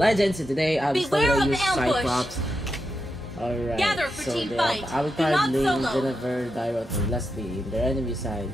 Legends and today I'm still Beware gonna of use. Cyclops. Alright, Gather for so team they fight. Alucard, not Lane, solo. Guinevere, Dyrroth, and Lesley in their enemy side.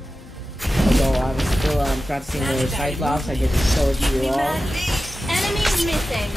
Although I'm still um, practicing with Cyclops, I get to show it to you all. Enemy missing.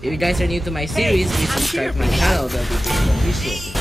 If you guys are new to my series, please subscribe to my channel, that'll be appreciated.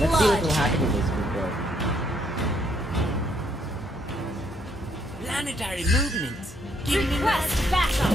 Let's see what will happen to this before. Planetary movement. Give me Request backup.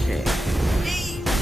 Okay.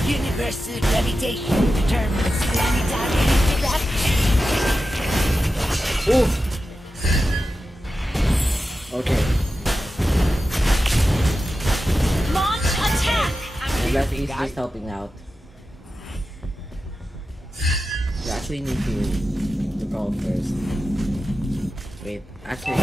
Universal gravitation determines planetary interaction. Oof! And Lesley is just helping out. You actually need to, to call first. Wait, actually,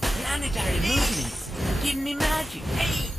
Planetary movements. Give me magic. Hey!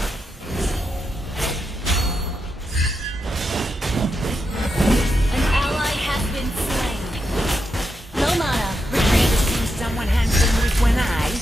An ally has been slain. No mana. Retreat. See someone handsome with one eye.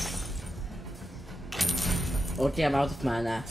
okay, I'm out of mana.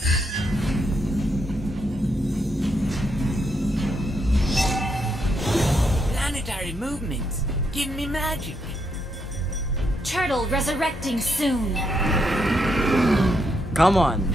Planetary movements. Give me magic. Turtle resurrecting soon. Come on!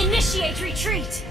Initiate retreat.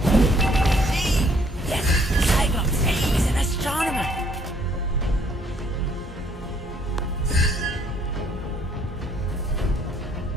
Hey! Yes! Cyclops. Hey, he's an astronomer.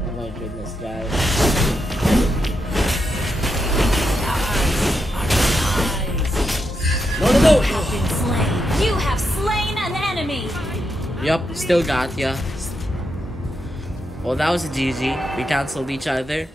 Oh my goodness, guys. Still got ya. Well, that was a GG. We canceled each other.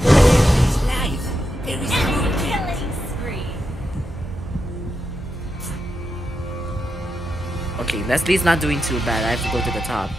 It's life. There is Enemy movement. killing spree. Okay, Lesley's not doing too bad. I have to go to the top.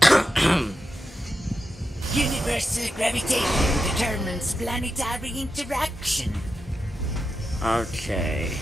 Universal gravitation determines planetary interaction. Okay.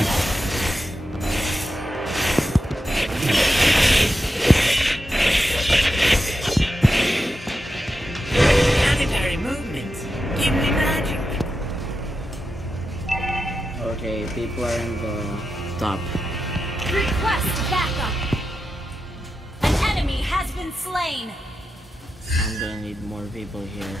People here.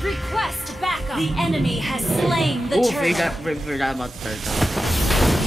Request backup. The enemy has slain the Oh, turtle. forgot, we forgot about the turtle.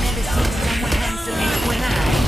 Never seen someone handsome one eye.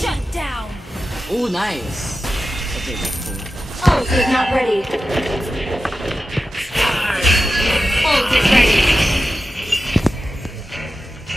Shut down. Oh, nice. Okay, that's cool. Ult is not ready. Ult is ready.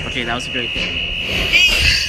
Okay, that was a great thing.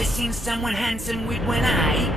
Never seen someone handsome with one eye.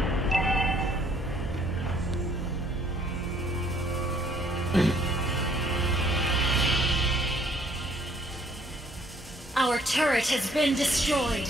Our turret has been destroyed.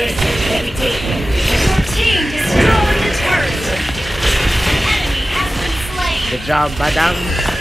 Good job, Badang.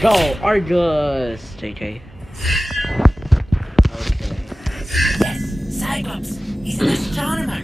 Go, Argus! JK. Okay. Yes, Cyclops. He's an astronomer.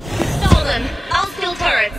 Stall them. I'll steal turrets.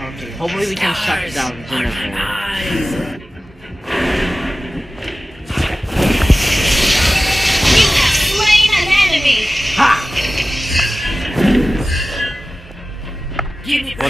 Okay, hopefully we can shut Stars down are my Guinevere.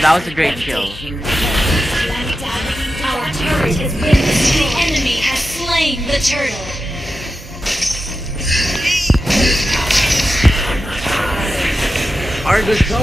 That was a great kill. Our turret has been destroyed. The enemy has slain the turtle. Argus, go!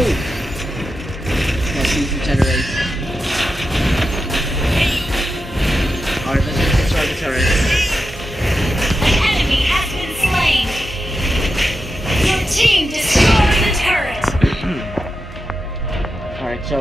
Regenerate.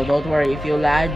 So don't worry, if you lag,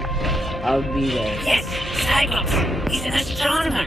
I'll be there. Yes, Cyclops. He's an astronomer.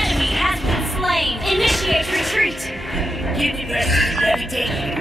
Enemy has been slain. Initiate retreat.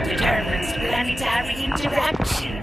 Determines planetary interaction.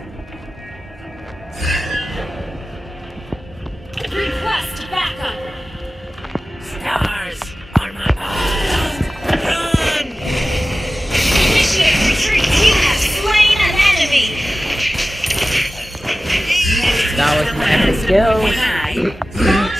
Request backup.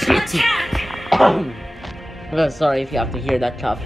Attack. Oh, sorry if you have to hear that cough.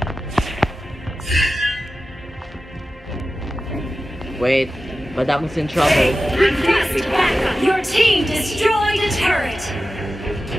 Wait, Badang's in trouble. Request backup. Your team destroyed a turret.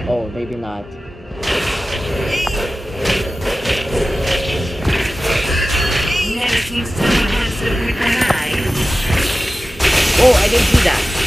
Oh, maybe not. Never seen someone handsome with one eye. Oh, I didn't see that.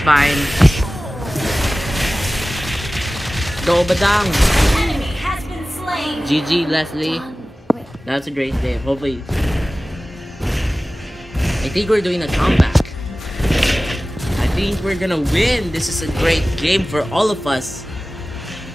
You have been slain. It's fine. Go, Badang! An enemy has been slain. GG, Lesley. That's a great game. Hopefully. I think we're doing a comeback. I think we're gonna win. This is a great game for all of us.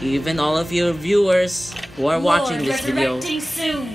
Even all of your viewers who are watching this video. soon.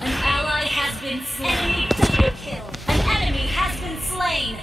An ally has been slain. Enemy double kill. An enemy has been slain.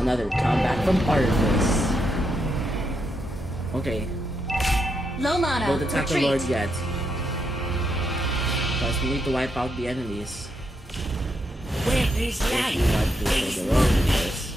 Another comeback from Artemis. Okay, Low mana. don't attack the retreat. Lord yet. Because we need to wipe out the enemies. Where is If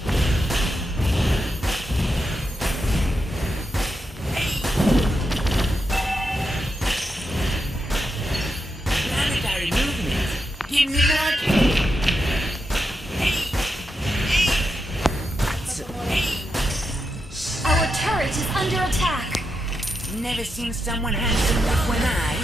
someone handsome with one eye.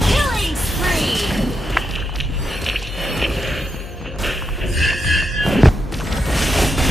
Killing spree.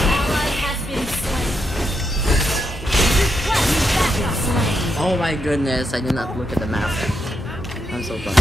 Ally has been slain. Oh my goodness, I did not look at the map. I'm so sorry.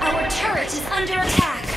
Our turret is under attack.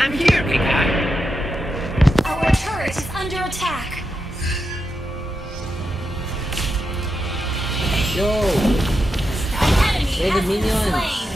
I'm here, big guy. Our turret is under attack. Yo! An enemy Save the been minions. slain.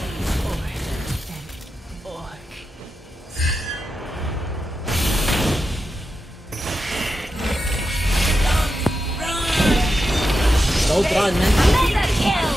Don't run, man. Mega kill.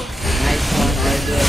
Nice one, Arthur.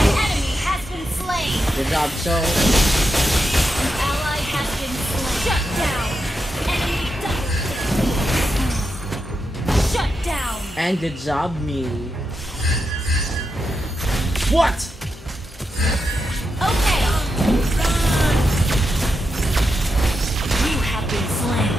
An enemy has been slain. Good job, Chou. Shut down. Enemy double. Shut down. And good job, me. What? Okay. You have been slain.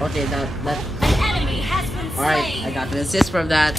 Okay, that, that, An enemy has been slain. alright, I got an assist from that.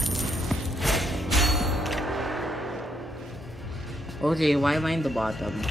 Okay, why am I in the bottom?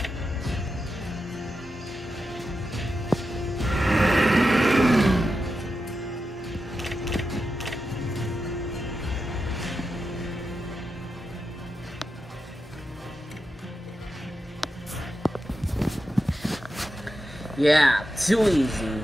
Yeah, too easy.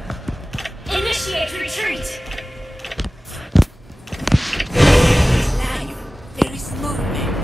Initiate retreat. Life. There is movement.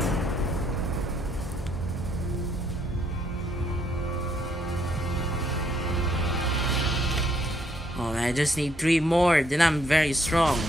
Oh, I just need three more, then I'm very strong.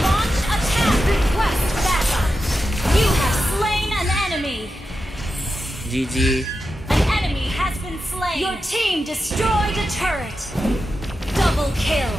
Launch attack. Request backup. You have slain an enemy. GG. Slain. Your team destroyed a turret. Double kill.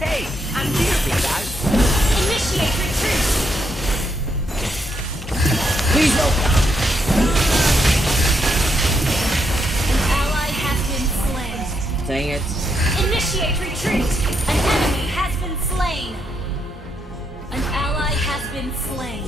Hey, I'm here, big guy. Initiate retreat. Please no! An ally has been slain. Dang it. Initiate retreat. Slain.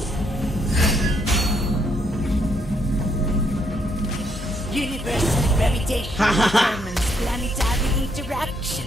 Universal gravitation determines planetary interaction.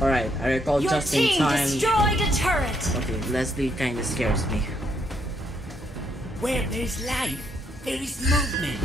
Alright, I recall Your just in time. destroyed a turret. Okay, Lesley kinda scares me. Where there's life, there is movement.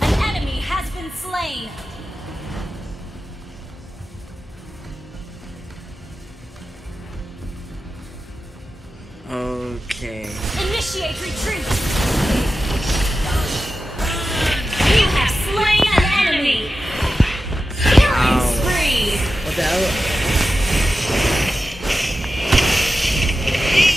An enemy has been slain.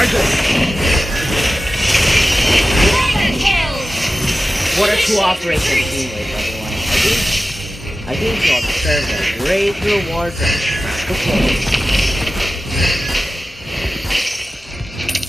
What a two Initiate operation retreat. teammates, everyone. I think, I think you deserve a great reward from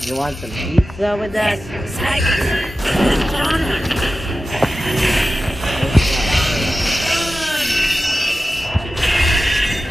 You want some pizza with that?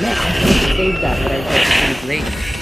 Man, I saved that, but I just.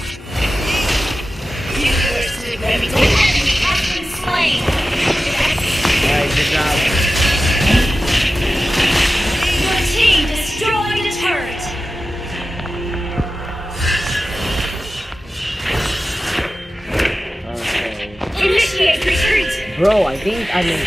Bro, I think, I mean,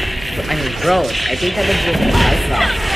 I mean, bro, I think I did good nice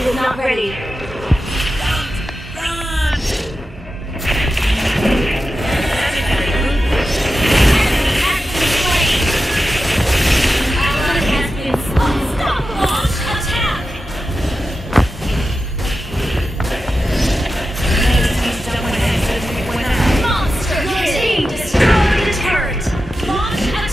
is not ready.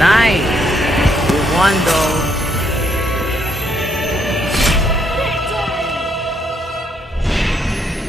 Nice! We won though.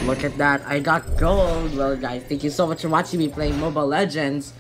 Look at that, I got gold! Well guys, thank you so much for watching me play Mobile Legends.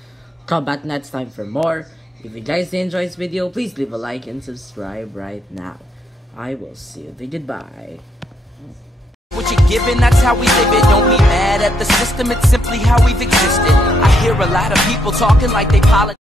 Come back next time for more. If you guys enjoyed this video, please leave a like and subscribe right now. I will see you. then Goodbye. What you're given, that's how we live it. Don't be mad at the system, it's simply how we've existed. I hear a lot of people talking like they politics.